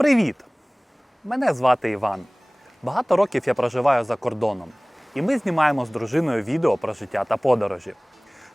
Привіт! Мене звати Іван. Багато років я проживаю за кордоном, і ми знімаємо з дружиною відео про життя та подорожі.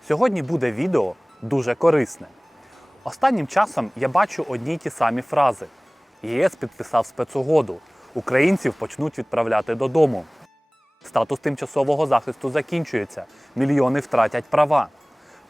Сьогодні буде відео дуже корисне. Останнім часом я бачу одні й ті самі фрази. ЄС підписав спецугоду. Українців почнуть відправляти додому. Статус тимчасового захисту закінчується. Мільйони втратять права.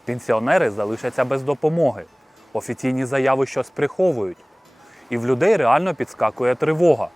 Пенсіонери залишаться без допомоги. Офіційні заяви щось приховують. І в людей реально підскакує тривога.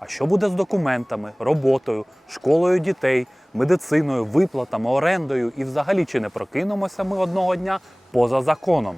А що буде з документами, роботою, школою дітей, медициною, виплатами, орендою і взагалі чи не прокинемося ми одного дня поза законом?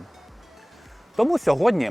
Тому сьогодні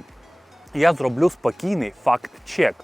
я зроблю спокійний факт-чек.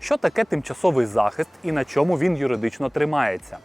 Що таке тимчасовий захист і на чому він юридично тримається?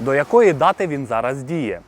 До якої дати він зараз діє?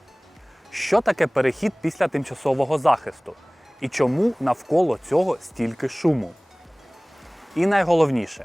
Що таке перехід після тимчасового захисту? І чому навколо цього стільки шуму? І найголовніше,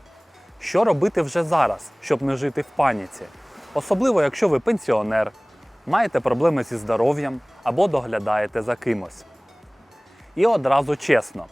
що робити вже зараз, щоб не жити в паніці? Особливо, якщо ви пенсіонер, маєте проблеми зі здоров'ям або доглядаєте за кимось. І одразу чесно,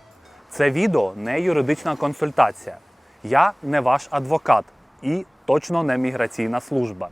це відео не юридична консультація. Я не ваш адвокат і точно не міграційна служба.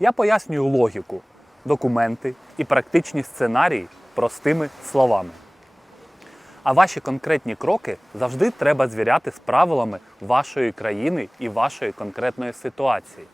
Я пояснюю логіку, документи і практичні сценарії простими словами. А ваші конкретні кроки завжди треба звіряти з правилами вашої країни і вашої конкретної ситуації.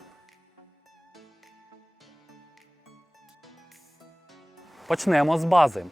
Почнемо з бази.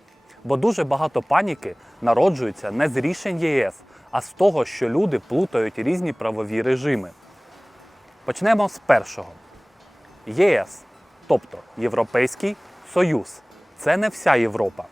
Бо дуже багато паніки народжується не з рішень ЄС, а з того, що люди плутають різні правові режими. Почнемо з першого. ЄС, тобто Європейський Союз. Це не вся Європа.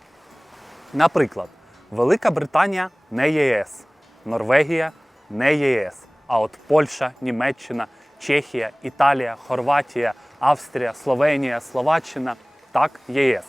Наприклад, Велика Британія не ЄС, Норвегія не ЄС. А от Польща, Німеччина, Чехія, Італія, Хорватія, Австрія, Словенія, Словаччина так ЄС.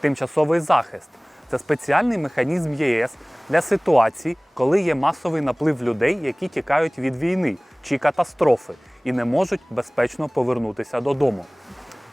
Тимчасовий захист це спеціальний механізм ЄС для ситуацій, коли є масовий наплив людей, які тікають від війни чи катастрофи і не можуть безпечно повернутися додому.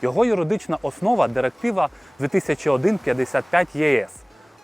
Його юридична основа директива 2001-55 ЄС.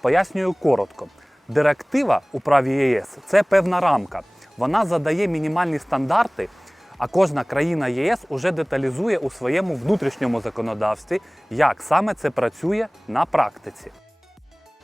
Пояснюю коротко. Директива у праві ЄС це певна рамка. Вона задає мінімальні стандарти, а кожна країна ЄС уже деталізує у своєму внутрішньому законодавстві, як саме це працює на практиці.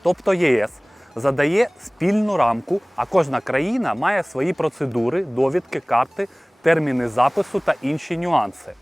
Тобто ЄС задає спільну рамку, а кожна країна має свої процедури, довідки, карти, терміни запису та інші нюанси.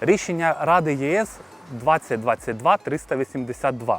Рішення Ради ЄС 2022-382.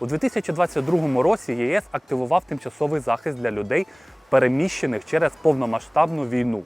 У 2022 році ЄС активував тимчасовий захист для людей, переміщених через повномасштабну війну.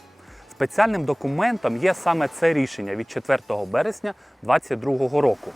Спеціальним документом є саме це рішення від 4 березня 2022 року.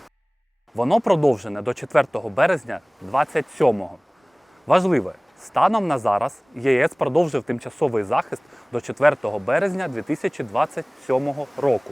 Воно продовжене до 4 березня 27-го. Важливе, станом на зараз ЄС продовжив тимчасовий захист до 4 березня 2027 року.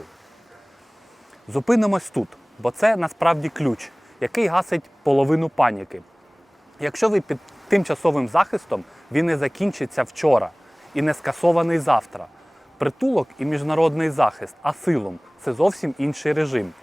Зупинимось тут, бо це насправді ключ, який гасить половину паніки. Якщо ви під тимчасовим захистом, він не закінчиться вчора і не скасований завтра. Притулок і міжнародний захист, асилум це зовсім інший режим.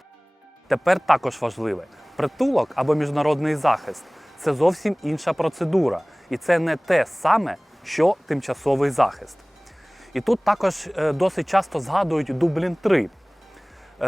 Тепер також важливе: притулок або міжнародний захист це зовсім інша процедура, і це не те саме, що тимчасовий захист. І тут також е, досить часто згадують Дублін 3 е,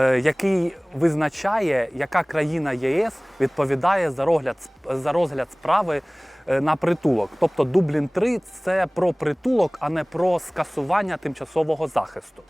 який визначає, яка країна ЄС відповідає за розгляд, за розгляд справи е, на притулок. Тобто Дублін 3 це про притулок, а не про скасування тимчасового захисту.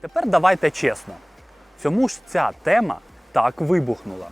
Тепер давайте чесно. Чому ж ця тема так вибухнула?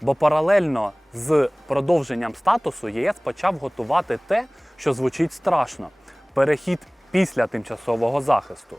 Бо паралельно з продовженням статусу ЄС почав готувати те, що звучить страшно перехід після тимчасового захисту.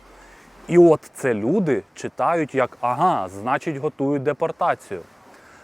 І от це люди читають як ага, значить, готують депортацію.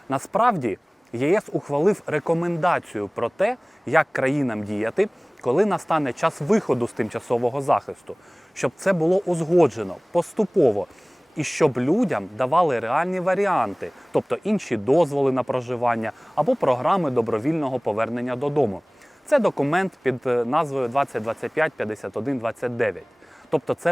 Насправді, ЄС ухвалив рекомендацію про те, як країнам діяти, коли настане час виходу з тимчасового захисту, щоб це було узгоджено поступово і щоб людям давали реальні варіанти, тобто інші дозволи на проживання або програми добровільного повернення додому. Це документ під е, назвою 2025 51 29. Тобто це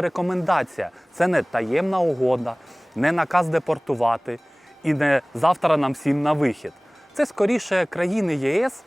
рекомендація, це не таємна угода, не наказ депортувати і не завтра нам всім на вихід. Це скоріше країни ЄС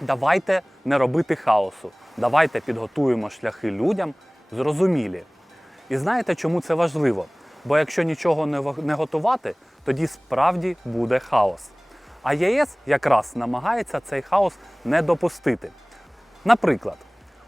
Давайте не робити хаосу. Давайте підготуємо шляхи людям зрозумілі. І знаєте, чому це важливо? Бо якщо нічого не готувати, тоді справді буде хаос. А ЄС якраз намагається цей хаос не допустити. Наприклад,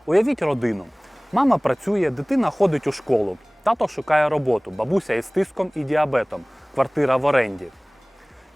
уявіть родину. Мама працює, дитина ходить у школу, тато шукає роботу, бабуся із тиском і діабетом, квартира в оренді.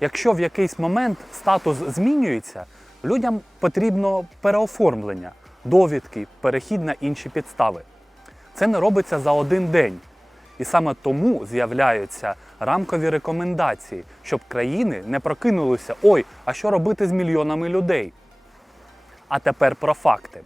Якщо в якийсь момент статус змінюється, людям потрібно переоформлення, довідки, перехід на інші підстави. Це не робиться за один день. І саме тому з'являються рамкові рекомендації, щоб країни не прокинулися: ой, а що робити з мільйонами людей? А тепер про факти.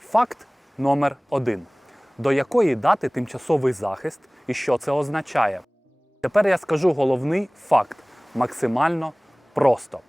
Факт номер один. До якої дати тимчасовий захист і що це означає? Тепер я скажу головний факт максимально просто.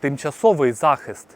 Тимчасовий захист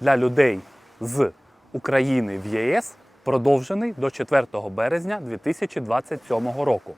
для людей з України в ЄС продовжений до 4 березня 2027 року.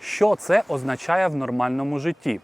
Що це означає в нормальному житті?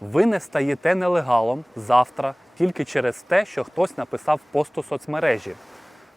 Ви не стаєте нелегалом завтра тільки через те, що хтось написав пост у соцмережі.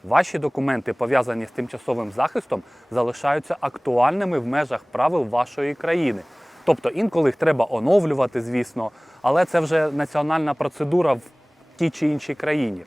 Ваші документи, пов'язані з тимчасовим захистом, залишаються актуальними в межах правил вашої країни. Тобто інколи їх треба оновлювати, звісно, але це вже національна процедура в тій чи іншій країні.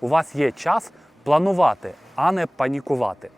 У вас є час планувати, а не панікувати.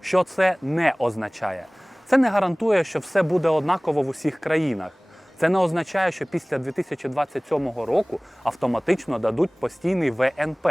Що це не означає? Це не гарантує, що все буде однаково в усіх країнах. Це не означає, що після 2027 року автоматично дадуть постійний ВНП.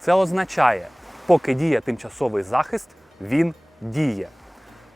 Це означає, поки діє тимчасовий захист, він діє.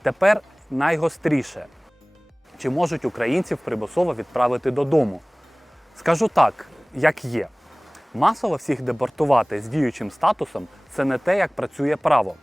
Тепер найгостріше. Чи можуть українців примусово відправити додому? Скажу так, як є. Масово всіх депортувати з діючим статусом це не те, як працює право.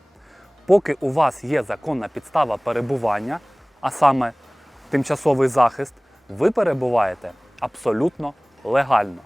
Поки у вас є законна підстава перебування, а саме тимчасовий захист, ви перебуваєте абсолютно легально.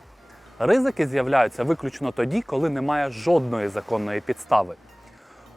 Ризики з'являються виключно тоді, коли немає жодної законної підстави.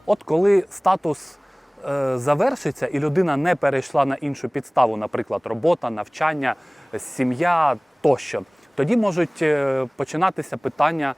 От коли статус е, завершиться і людина не перейшла на іншу підставу, наприклад, робота, навчання, сім'я тощо, тоді можуть е, починатися питання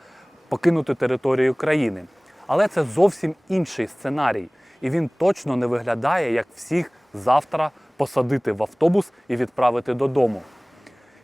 покинути територію країни. Але це зовсім інший сценарій, і він точно не виглядає, як всіх завтра посадити в автобус і відправити додому.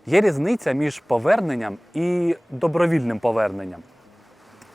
Є різниця між поверненням і добровільним поверненням.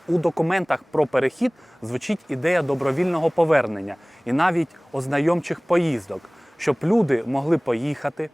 У документах про перехід звучить ідея добровільного повернення і навіть ознайомчих поїздок, щоб люди могли поїхати,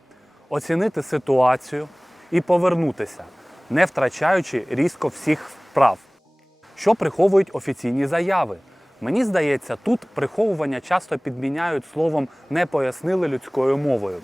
оцінити ситуацію і повернутися, не втрачаючи різко всіх прав. Що приховують офіційні заяви? Мені здається, тут приховування часто підміняють словом не пояснили людською мовою.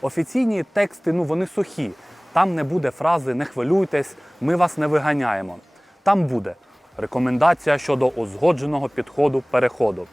Офіційні тексти ну вони сухі. Там не буде фрази не хвилюйтесь, ми вас не виганяємо. Там буде рекомендація щодо узгодженого підходу переходу.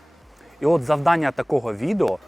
І от завдання такого відео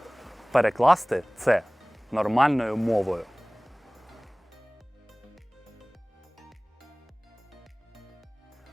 перекласти це нормальною мовою.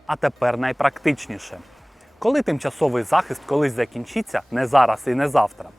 А тепер найпрактичніше. Коли тимчасовий захист колись закінчиться, не зараз і не завтра,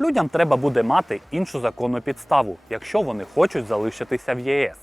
людям треба буде мати іншу законну підставу, якщо вони хочуть залишитися в ЄС.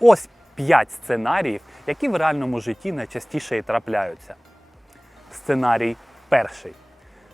Ось 5 сценаріїв, які в реальному житті найчастіше і трапляються. Сценарій перший.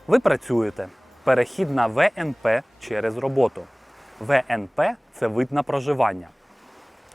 Ви працюєте. Перехід на ВНП через роботу. ВНП це вид на проживання.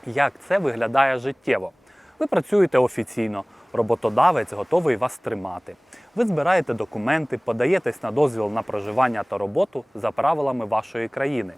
Як це виглядає життєво? Ви працюєте офіційно, роботодавець готовий вас тримати. Ви збираєте документи, подаєтесь на дозвіл на проживання та роботу за правилами вашої країни.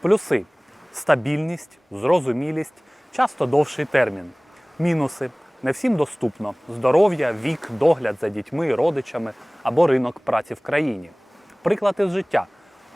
Плюси стабільність, зрозумілість, часто довший термін. Мінуси не всім доступно здоров'я, вік, догляд за дітьми, родичами або ринок праці в країні. Приклад із життя.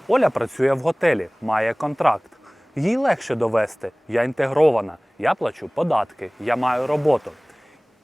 Оля працює в готелі, має контракт. Їй легше довести. Я інтегрована, я плачу податки, я маю роботу.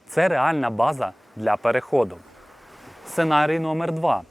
Це реальна база для переходу. Сценарій номер два.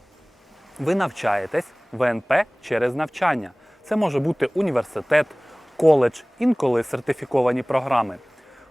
Ви навчаєтесь ВНП через навчання. Це може бути університет, коледж, інколи сертифіковані програми.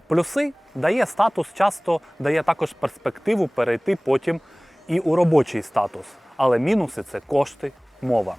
Плюси дає статус, часто дає також перспективу перейти потім і у робочий статус. Але мінуси це кошти, мова.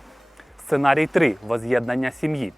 Сценарій 3 воз'єднання сім'ї.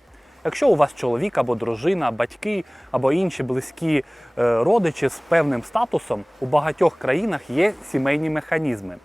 Якщо у вас чоловік або дружина, батьки або інші близькі е, родичі з певним статусом, у багатьох країнах є сімейні механізми.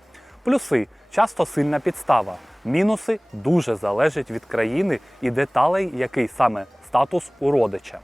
Плюси часто сильна підстава. Мінуси дуже залежать від країни і деталей, який саме статус у родича.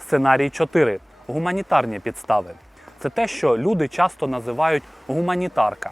Сценарій 4. Гуманітарні підстави. Це те, що люди часто називають гуманітарка.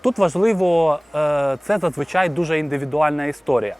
Тут важливо, е, це зазвичай дуже індивідуальна історія.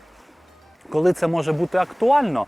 Коли це може бути актуально,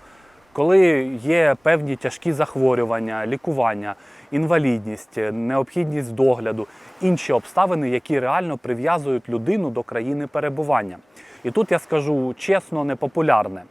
коли є певні тяжкі захворювання, лікування, інвалідність, необхідність догляду, інші обставини, які реально прив'язують людину до країни перебування. І тут я скажу чесно, непопулярне.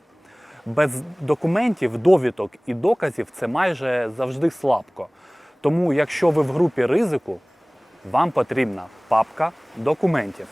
Без документів, довідок і доказів це майже завжди слабко. Тому, якщо ви в групі ризику, вам потрібна папка документів.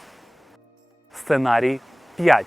Сценарій 5.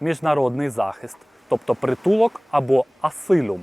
Міжнародний захист, тобто притулок або асилум.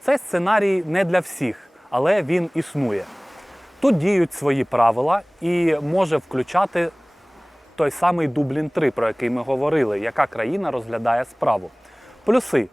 Цей сценарій не для всіх, але він існує. Тут діють свої правила і може включати той самий Дублін 3, про який ми говорили, яка країна розглядає справу. Плюси.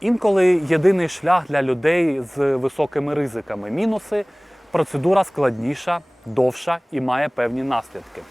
Інколи єдиний шлях для людей з високими ризиками. Мінуси процедура складніша, довша і має певні наслідки.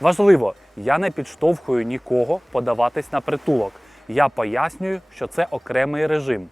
Важливо, я не підштовхую нікого подаватись на притулок. Я пояснюю, що це окремий режим.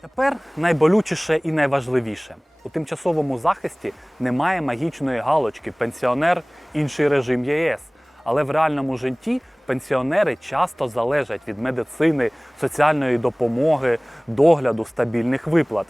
Тепер найболючіше і найважливіше. У тимчасовому захисті немає магічної галочки пенсіонер інший режим ЄС. Але в реальному житті пенсіонери часто залежать від медицини, соціальної допомоги, догляду, стабільних виплат.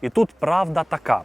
І тут правда така: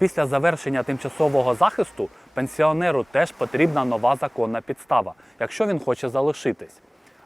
після завершення тимчасового захисту пенсіонеру теж потрібна нова законна підстава, якщо він хоче залишитись.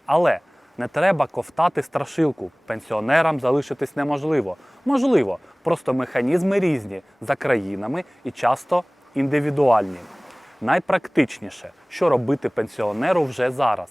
Але не треба ковтати страшилку. Пенсіонерам залишитись неможливо. Можливо, просто механізми різні за країнами і часто індивідуальні. Найпрактичніше, що робити пенсіонеру вже зараз.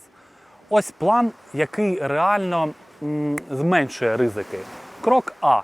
Ось план, який реально м, зменшує ризики. Крок А.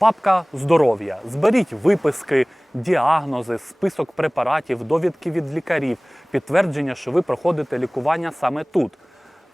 Папка здоров'я. Зберіть виписки, діагнози, список препаратів, довідки від лікарів, підтвердження, що ви проходите лікування саме тут.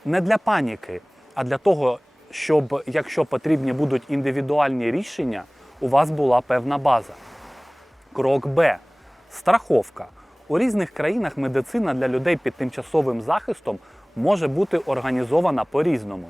Не для паніки, а для того, щоб, якщо потрібні будуть індивідуальні рішення, у вас була певна база. Крок Б. Страховка. У різних країнах медицина для людей під тимчасовим захистом може бути організована по-різному.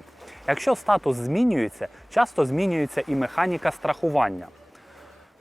Якщо статус змінюється, часто змінюється і механіка страхування.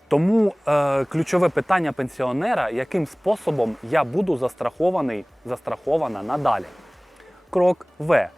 Тому е, ключове питання пенсіонера, яким способом я буду застрахований, застрахована надалі. Крок В.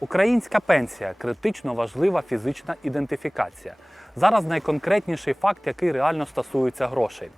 Українська пенсія критично важлива фізична ідентифікація. Зараз найконкретніший факт, який реально стосується грошей.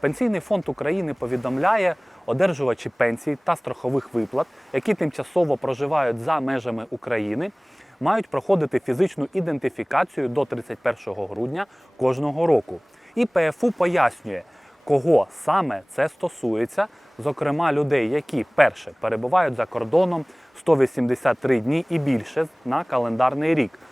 Пенсійний фонд України повідомляє одержувачі пенсій та страхових виплат, які тимчасово проживають за межами України, мають проходити фізичну ідентифікацію до 31 грудня кожного року. І ПФУ пояснює, кого саме це стосується, зокрема людей, які перше перебувають за кордоном 183 дні і більше на календарний рік,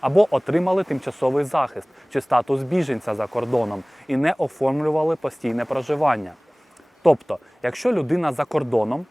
або отримали тимчасовий захист чи статус біженця за кордоном і не оформлювали постійне проживання. Тобто, якщо людина за кордоном,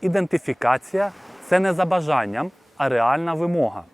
ідентифікація це не за бажанням, а реальна вимога.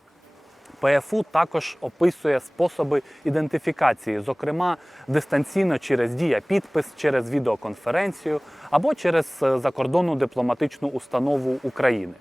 ПФУ також описує способи ідентифікації, зокрема дистанційно через дія підпис, через відеоконференцію або через е, закордонну дипломатичну установу України.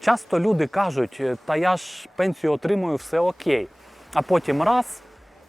Часто люди кажуть, «Е, та я ж пенсію отримую, все окей. А потім раз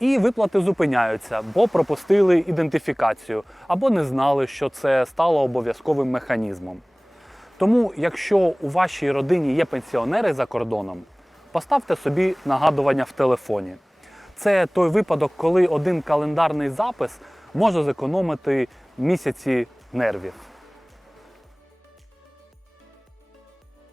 і виплати зупиняються, бо пропустили ідентифікацію, або не знали, що це стало обов'язковим механізмом. Тому, якщо у вашій родині є пенсіонери за кордоном, поставте собі нагадування в телефоні. Це той випадок, коли один календарний запис може зекономити місяці нервів.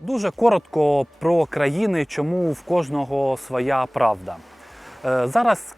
Дуже коротко про країни, чому в кожного своя правда. Е, Зараз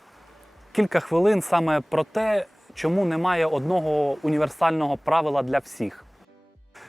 кілька хвилин саме про те, чому немає одного універсального правила для всіх.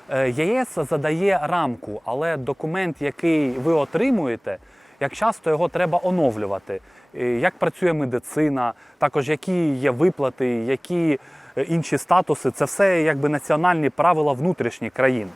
Е, ЄС задає рамку, але документ, який ви отримуєте, як часто його треба оновлювати, як працює медицина, також які є виплати, які е, інші статуси це все якби національні правила внутрішніх країн.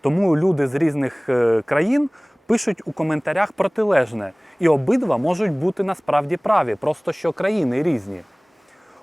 Тому люди з різних е, країн пишуть у коментарях протилежне, і обидва можуть бути насправді праві, просто що країни різні.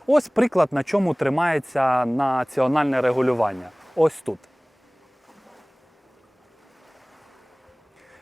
Ось приклад, на чому тримається національне регулювання. Ось тут.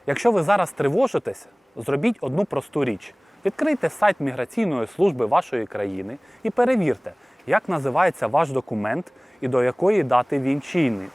Якщо ви зараз тривожитесь, зробіть одну просту річ. Відкрийте сайт міграційної служби вашої країни і перевірте, як називається ваш документ і до якої дати він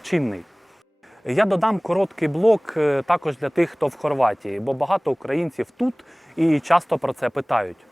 чинний-. Я додам короткий блок е, також для тих, хто в Хорватії, бо багато українців тут і часто про це питають.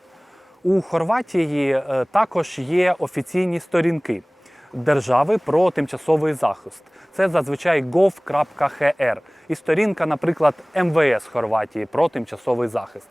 У Хорватії е, також є офіційні сторінки держави про тимчасовий захист. Це зазвичай gov.hr і сторінка, наприклад, МВС Хорватії про тимчасовий захист.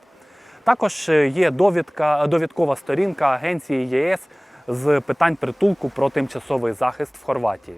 Також е, є довідка, довідкова сторінка Агенції ЄС з питань притулку про тимчасовий захист в Хорватії.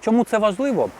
Чому це важливо?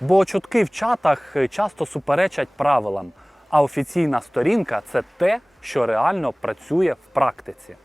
Бо чутки в чатах е, часто суперечать правилам, а офіційна сторінка це те, що реально працює в практиці.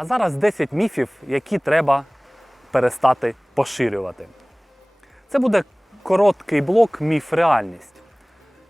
А зараз 10 міфів, які треба перестати поширювати. Це буде короткий блок міф реальність.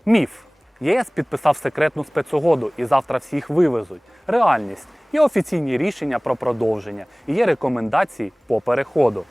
Міф. ЄС підписав секретну спецугоду і завтра всіх вивезуть. Реальність. Є офіційні рішення про продовження і є рекомендації по переходу.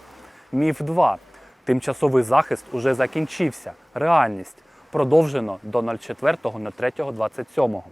Міф 2. Тимчасовий захист уже закінчився. Реальність. Продовжено до 04.03.27.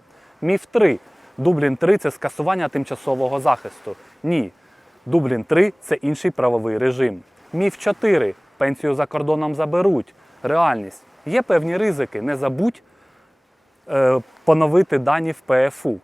Міф 3. Дублін 3 це скасування тимчасового захисту. Ні. Дублін 3 це інший правовий режим. Міф 4. Пенсію за кордоном заберуть. Реальність. Є певні ризики. Не забудь е, поновити дані в ПФУ.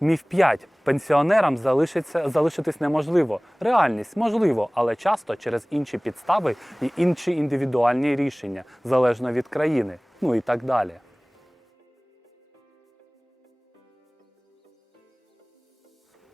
Міф 5. Пенсіонерам залишитись неможливо. Реальність можливо, але часто через інші підстави і інші індивідуальні рішення, залежно від країни. Ну і так далі.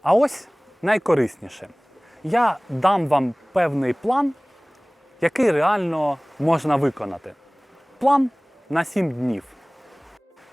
А ось найкорисніше. Я дам вам певний план, який реально можна виконати. План на 7 днів.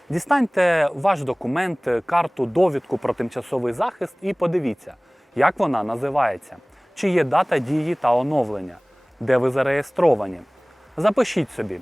Дістаньте ваш документ, карту, довідку про тимчасовий захист і подивіться, як вона називається, чи є дата дії та оновлення, де ви зареєстровані. Запишіть собі,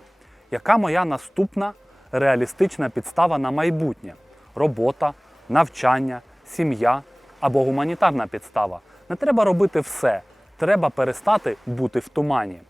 яка моя наступна реалістична підстава на майбутнє: робота, навчання, сім'я або гуманітарна підстава. Не треба робити все, треба перестати бути в тумані.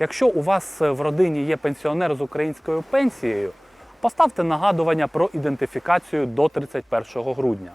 Якщо у вас в родині є пенсіонер з українською пенсією, поставте нагадування про ідентифікацію до 31 грудня.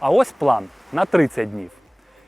А ось план на 30 днів.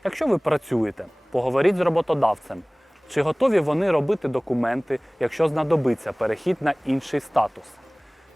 Якщо ви працюєте, поговоріть з роботодавцем, чи готові вони робити документи, якщо знадобиться перехід на інший статус.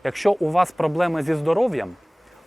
Якщо у вас проблеми зі здоров'ям,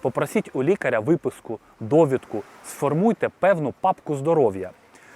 попросіть у лікаря виписку, довідку, сформуйте певну папку здоров'я.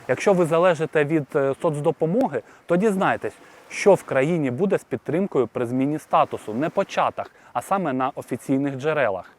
Якщо ви залежите від е, соцдопомоги, то дізнайтесь, що в країні буде з підтримкою при зміні статусу не по чатах, а саме на офіційних джерелах.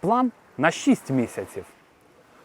План на 6 місяців.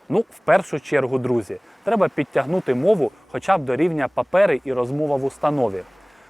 Ну, в першу чергу, друзі, треба підтягнути мову хоча б до рівня папери і розмова в установі,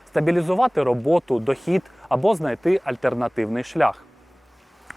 стабілізувати роботу, дохід або знайти альтернативний шлях.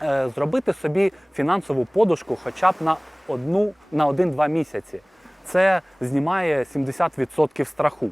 Е, Зробити собі фінансову подушку хоча б на одну на 1-2 місяці. Це знімає 70% страху.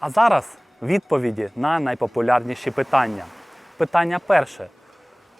А зараз відповіді на найпопулярніші питання. Питання перше.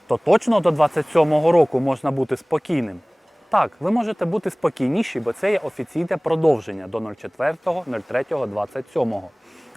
То точно до 27-го року можна бути спокійним? Так, ви можете бути спокійніші, бо це є офіційне продовження до 04.03.27.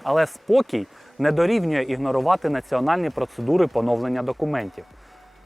Але спокій не дорівнює ігнорувати національні процедури поновлення документів.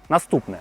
Наступне.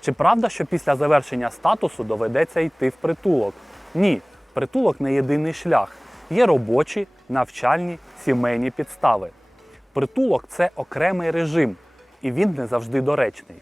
Чи правда, що після завершення статусу доведеться йти в притулок? Ні, притулок не єдиний шлях. Є робочі, навчальні, сімейні підстави. Притулок це окремий режим, і він не завжди доречний.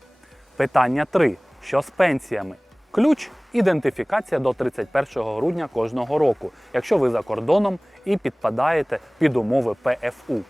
Питання 3. Що з пенсіями? Ключ ідентифікація до 31 грудня кожного року, якщо ви за кордоном і підпадаєте під умови ПФУ.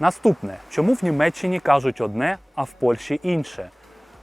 Наступне, чому в Німеччині кажуть одне, а в Польщі інше?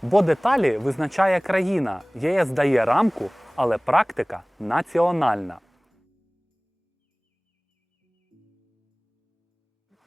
Бо деталі визначає країна, ЄС дає рамку, але практика національна.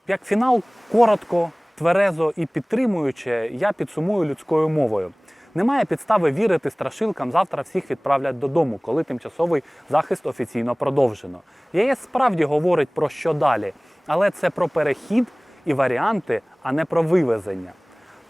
Як фінал, коротко, тверезо і підтримуюче, я підсумую людською мовою. Немає підстави вірити страшилкам, завтра всіх відправлять додому, коли тимчасовий захист офіційно продовжено. ЄС справді говорить про що далі, але це про перехід і варіанти, а не про вивезення.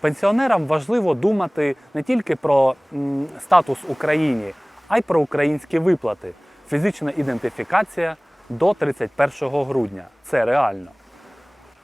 Пенсіонерам важливо думати не тільки про м, статус Україні, а й про українські виплати. Фізична ідентифікація до 31 грудня. Це реально.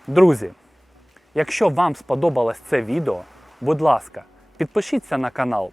Друзі, якщо вам сподобалось це відео, будь ласка, підпишіться на канал,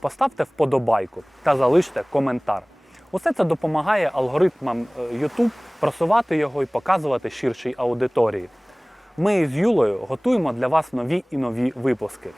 поставте вподобайку та залиште коментар. Усе це допомагає алгоритмам е, YouTube просувати його і показувати ширшій аудиторії. Ми з Юлею готуємо для вас нові і нові випуски.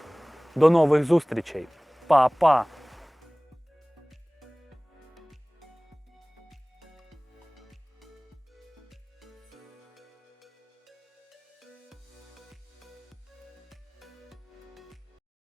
До нових зустрічей. Па-па!